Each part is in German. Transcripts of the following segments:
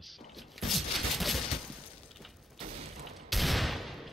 aus.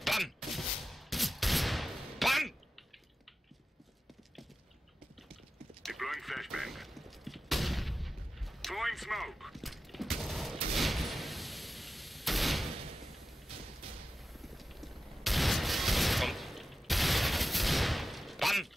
Bam! Bam! Deploying flashbang. Throwing smoke. Komm. Bam!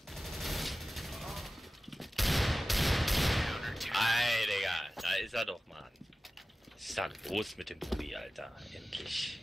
Ey, Digga, da ist er doch, Mann. Ist da los mit dem Bui, Alter? Endlich.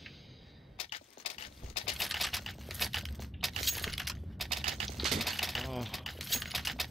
Oh,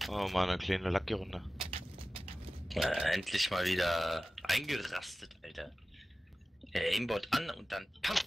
oh Mann, eine kleine Lucky-Runde. Äh, endlich mal wieder eingerastet, Alter. Der Aimbot an und dann Pam!